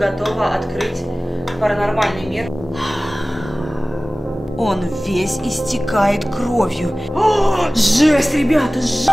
готова открыть паранормальный мир. Он весь истекает кровью. О, жесть, ребята, жесть!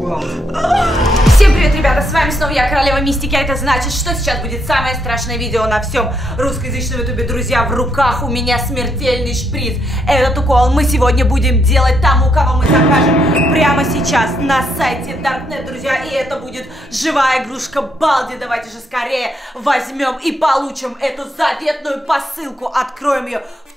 Всем привет, ребята, с вами снова я, Королева Мистики, а это значит, что сейчас будет самое страшное видео на всем русскоязычном ютубе. Друзья, в руках у меня смертельный шприц. Этот укол мы сегодня будем делать тому, кого мы закажем прямо сейчас на сайте Darknet, друзья. И это будет живая игрушка Балди. Давайте же скорее возьмем и получим эту заветную посылку. Откроем ее в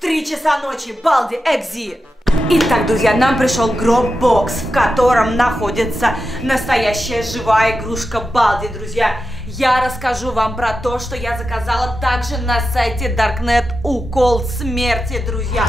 3 часа ночи. Балди, Экзи. Итак, друзья, нам пришел гроб-бокс, в котором находится настоящая живая игрушка Балди, друзья. Я расскажу вам про то, что я заказала также на сайте Darknet укол смерти, друзья.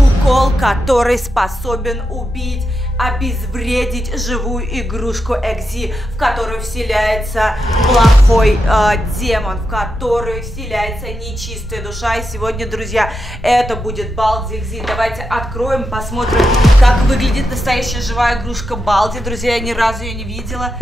Укол, который способен убить, обезвредить живую игрушку Экзи, в которую вселяется плохой э, демон, в которую вселяется нечистая душа. И сегодня, друзья, это будет Балди Экзи. Давайте откроем, посмотрим, как выглядит настоящая живая игрушка Балди. Друзья, я ни разу ее не видела.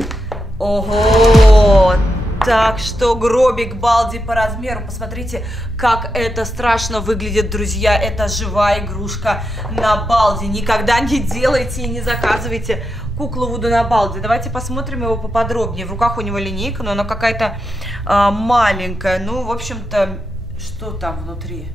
Ого! Так что гробик Балди по размеру. Посмотрите, как это страшно выглядит, друзья. Это живая игрушка на Балди. Никогда не делайте и не заказывайте куклу Вуду на Балди. Давайте посмотрим его поподробнее. В руках у него линейка, но она какая-то а, маленькая. Ну, в общем-то, что там внутри?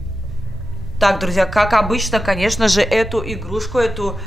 Так, друзья, как обычно, конечно же, эту игрушку, эту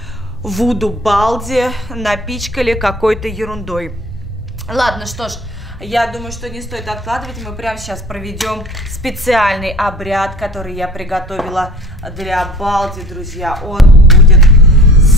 Вуду Балди напичкали какой-то ерундой. Ладно, что ж, я думаю, что не стоит откладывать. Мы прямо сейчас проведем специальный обряд, который я приготовила для Балди, друзья. Он будет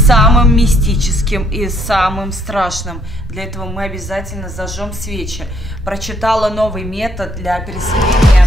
самым мистическим и самым страшным. Для этого мы обязательно зажжем свечи. Прочитала новый метод для переселения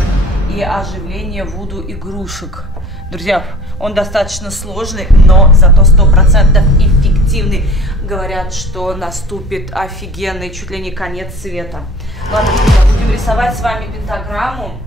и оживления вуду игрушек. Друзья, он достаточно сложный, но зато 100% эффективный. Говорят, что наступит офигенный, чуть ли не конец света. Ладно, будем рисовать с вами пентаграмму,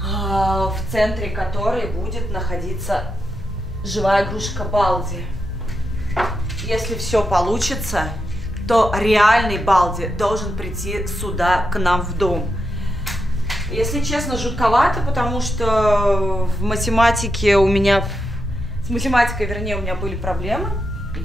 а, в центре которой будет находиться живая игрушка Балди. Если все получится, то реальный Балди должен прийти сюда, к нам в дом. Если честно, жутковато, потому что в математике у меня... С математикой, вернее, у меня были проблемы.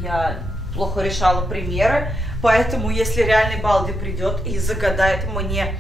Я плохо решала примеры. Поэтому, если реальный Балди придет и загадает мне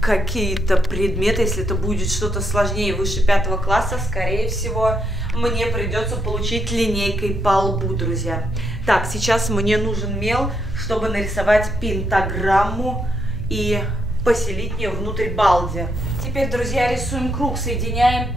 какие-то предметы, если это будет что-то сложнее выше пятого класса, скорее всего, мне придется получить линейкой по лбу, друзья. Так, сейчас мне нужен мел, чтобы нарисовать пентаграмму и поселить ее внутрь балди. Теперь, друзья, рисуем круг, соединяем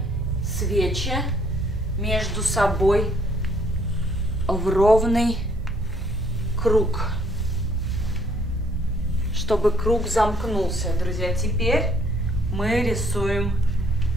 свечи между собой в ровный круг, чтобы круг замкнулся. Друзья, теперь мы рисуем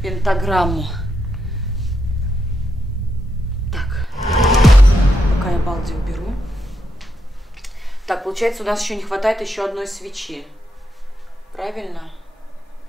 пентаграмму. Так, пока я балди уберу. Так, получается, у нас еще не хватает еще одной свечи. Правильно?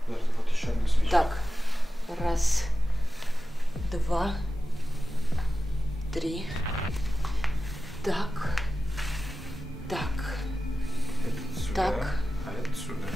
Подожди, вот еще одна свеча. Так, раз, два, три. Так, так, сюда, Так. а это сюда.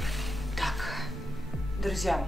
так. Друзья,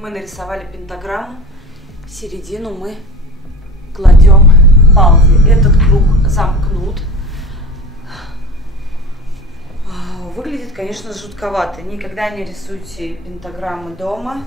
мы нарисовали пентаграмму. В середину мы кладем балди. Этот круг замкнут. А, Выглядит, конечно, жутковато. Никогда не рисуйте пентаграммы дома.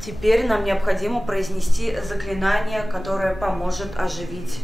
Теперь нам необходимо произнести заклинание, которое поможет оживить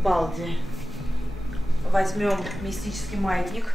Балди. Возьмем мистический маятник,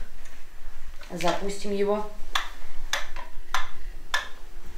запустим его.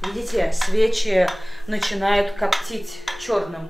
Видите, свечи начинают коптить черным.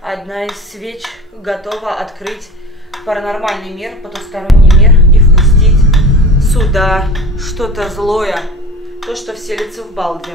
Одна из свеч готова открыть паранормальный мир, потусторонний мир и впустить сюда что-то злое, то, что вселится в Балди.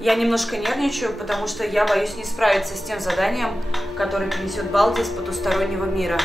Я немножко нервничаю, потому что я боюсь не справиться с тем заданием, которое принесет Балди из потустороннего мира.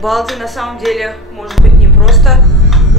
Балди на самом деле может быть не просто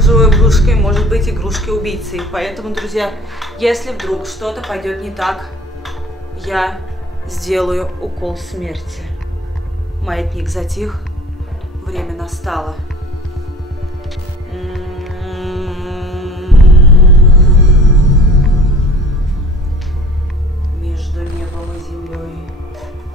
живой игрушкой, может быть игрушкой убийцы. Поэтому, друзья, если вдруг что-то пойдет не так, я сделаю укол смерти. Маятник затих, время настало. Между небом и землей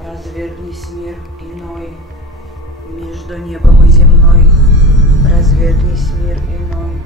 развернись мир иной между небом и земной. Развернись мир иной,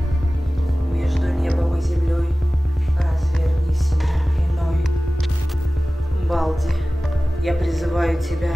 между небом и землей. Развернись мир иной. Балди, я призываю тебя.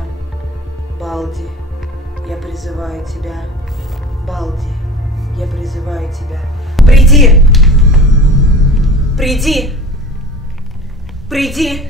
Балди, я призываю тебя. Балди, я призываю тебя. Приди! Приди! Приди!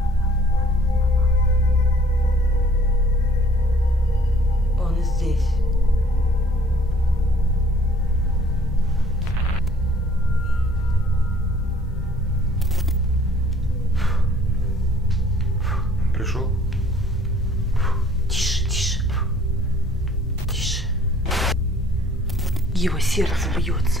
Его сердце бьется.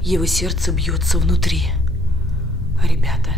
Его сердце бьется внутри. Ребята,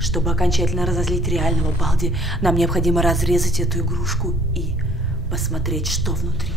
чтобы окончательно разозлить реального Балди, нам необходимо разрезать эту игрушку и посмотреть, что внутри.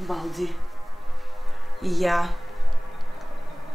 Балди, я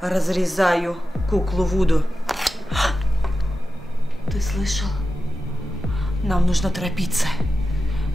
разрезаю куклу Вуду. Ты слышал? Нам нужно торопиться.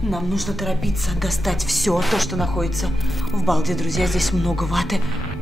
Нам нужно торопиться достать все то, что находится в балде, друзья. Здесь много ваты.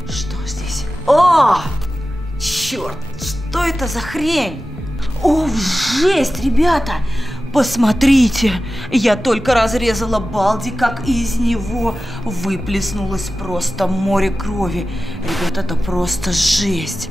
Что здесь? О! Черт! Что это за хрень? О, жесть, ребята! Посмотрите! Я только разрезала балди, как из него выплеснулось просто море крови. Ребята, это просто жесть.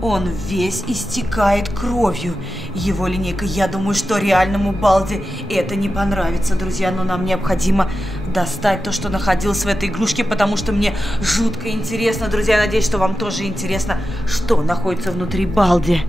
Он весь истекает кровью. Его линейка, я думаю, что реальному Балди это не понравится, друзья, но нам необходимо достать то, что находилось в этой игрушке, потому что мне жутко интересно, друзья, я надеюсь, что вам тоже интересно, что находится внутри Балди.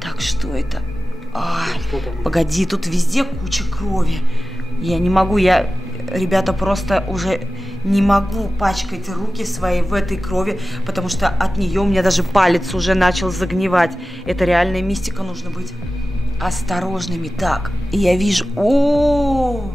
Так, что это? А, погоди, тут везде куча крови. Я не могу, я, ребята, просто уже не могу пачкать руки свои в этой крови, потому что от нее у меня даже палец уже начал загнивать. Это реальная мистика, нужно быть осторожными. Так, я вижу... О,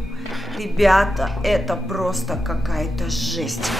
ребята, это просто какая-то жесть.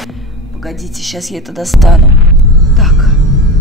Погодите, сейчас я это достану. Так,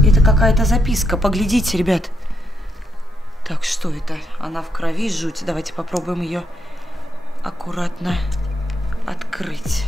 это какая-то записка, поглядите, ребят. Так, что это? Она в крови, жуть. Давайте попробуем ее аккуратно открыть.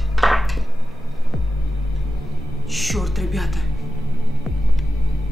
Черт, ребята.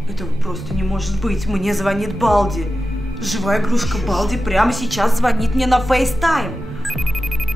Этого просто не может быть. Мне звонит Балди. Живая игрушка Балди прямо сейчас звонит мне на FaceTime.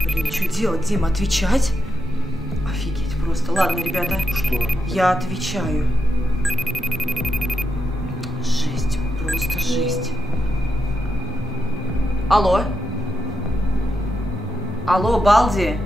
Блин, что делать, Дим, отвечать? Офигеть просто. Ладно, ребята, Что? я отвечаю. Жесть, просто жесть. Алло? Алло, Балди?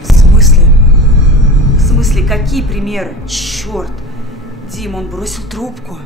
В смысле? В смысле, какие примеры? Черт! Дим, он бросил трубку.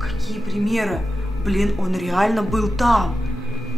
Какие примеры? Блин, он реально был там.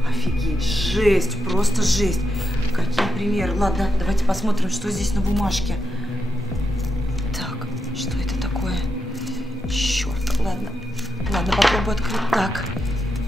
Офигеть, жесть, просто жесть. Какие примеры? Ладно, давайте посмотрим, что здесь на бумажке. Так, что это такое? Черт, ладно. Ладно, попробую открыть так.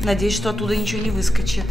Надеюсь, что оттуда ничего не выскочит.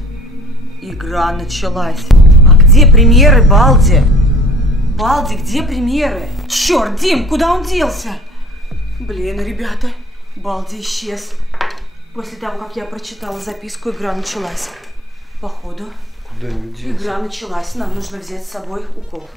Игра началась. А где примеры, Балди? Балди, где примеры? Черт, Дим, куда он делся? Блин, ребята, Балди исчез. После того, как я прочитала записку, игра началась. Походу, делся. игра началась. Нам нужно взять с собой укол.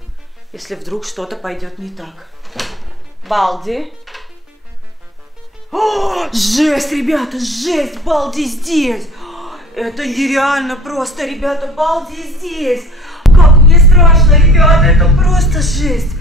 Если вдруг что-то пойдет не так. Балди. Жесть, ребята, жесть, Балди здесь. Это нереально просто, ребята, Балди здесь. Как мне страшно, ребята, это просто жесть.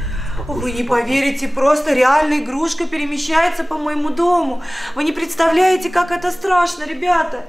Вы не поверите, просто реально игрушка перемещается по моему дому. Вы не представляете, как это страшно, ребята.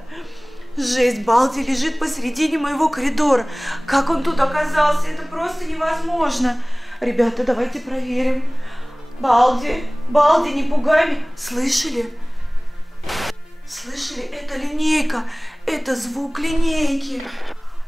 Жесть, Балди лежит посередине моего коридора. Как он тут оказался, это просто невозможно. Ребята, давайте проверим. Балди, Балди, не пугай меня. Слышали? Слышали? Это линейка. Это звук линейки.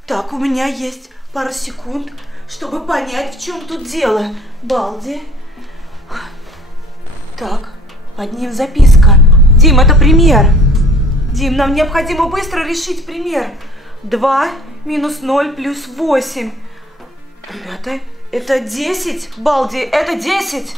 Так, у меня есть пару секунд, чтобы понять, в чем тут дело. Балди. Так, под ним записка. Дим, это пример. Дим, нам необходимо быстро решить пример. 2 минус 0 плюс 8. Ребята, это 10. Балди, это 10.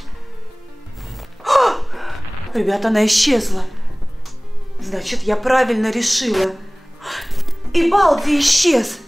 Ребята, она исчезла. Значит, я правильно решила. И Балди исчез.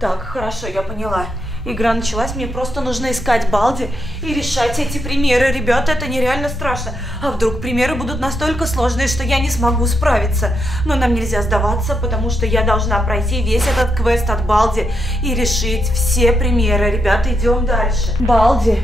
Так, хорошо, я поняла. Игра началась, мне просто нужно искать Балди и решать эти примеры. Ребята, это нереально страшно. А вдруг примеры будут настолько сложные, что я не смогу справиться. Но нам нельзя сдаваться, потому что я должна пройти весь этот квест от Балди и решить все примеры. Ребята, идем дальше. Балди,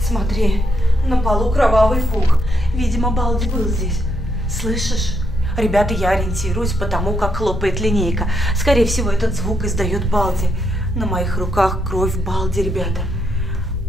смотри, на полу кровавый пух. Видимо, Балди был здесь. Слышишь? Ребята, я ориентируюсь по тому, как хлопает линейка. Скорее всего, этот звук издает Балди. На моих руках кровь Балди, ребята.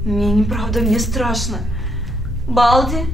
Мне неправда, мне страшно. Балди?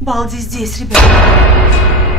Балди здесь, ребята.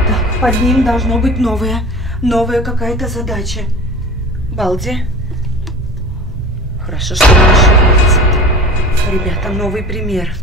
Так, под ним должно быть новая, новая какая-то задача. Балди? Хорошо, что не шевелится. Ребята, новый пример.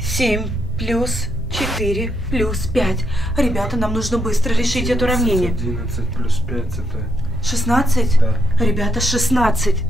7 плюс 4 плюс 5. Ребята, нам нужно быстро решить это уравнение. 11 плюс 5 это... 16? Да. Ребята, 16.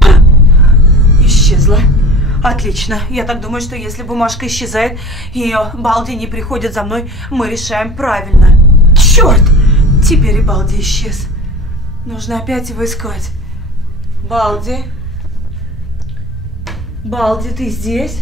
Исчезла. Отлично. Я так думаю, что если бумажка исчезает, и Балди не приходит за мной, мы решаем правильно. Черт! Теперь и Балди исчез. Нужно опять его искать. Балди? Балди, ты здесь?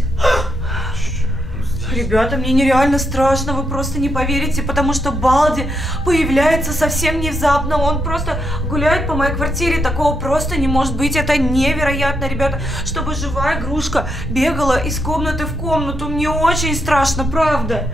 Ребята, мне нереально страшно, вы просто не поверите, потому что Балди появляется совсем внезапно, он просто гуляет по моей квартире, такого просто не может быть, это невероятно, ребята, чтобы живая игрушка бегала из комнаты в комнату, мне очень страшно, правда.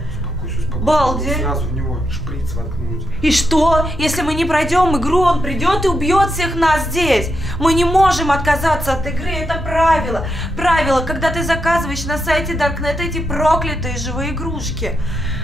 Балди. Сразу в него шприц воткнуть. И что, если мы не пройдем игру, он придет и убьет всех нас здесь? Мы не можем отказаться от игры, это правило. Правило, когда ты заказываешь на сайте Darknet эти проклятые живые игрушки.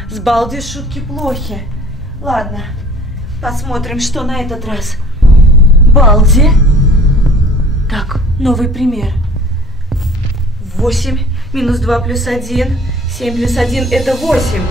С Балди шутки плохи. Ладно, посмотрим, что на этот раз. Балди. Так, новый пример. 8 минус 2 плюс 1. 7 плюс 1 это 8.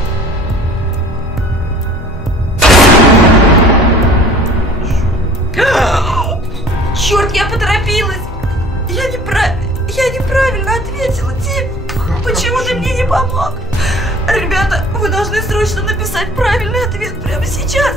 Сейчас!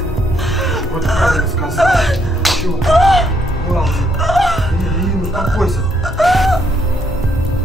Вот правильно сказал. Чё? Балди. Ирина, успокойся.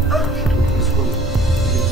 Что происходит?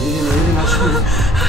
Ирина, Ирина, очнись.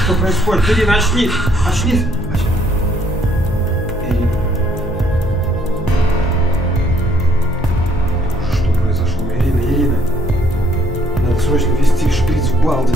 Что происходит? Ирина, очнись. Очнись. Оч- Ирина. Что произошло? Ирина, Ирина. Надо срочно ввести шприц в Балди.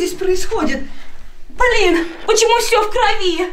Здесь происходит? Блин, почему все в крови?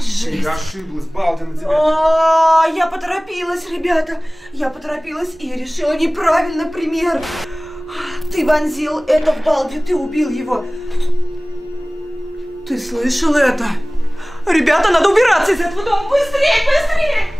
Жесть. Я ошиблась, Балди на тебя. А, я поторопилась, ребята. Я поторопилась и решила неправильно пример. Ты вонзил это в Балди, ты убил его. Ты слышал это? Ребята, надо убираться из этого дома. Быстрее, быстрее!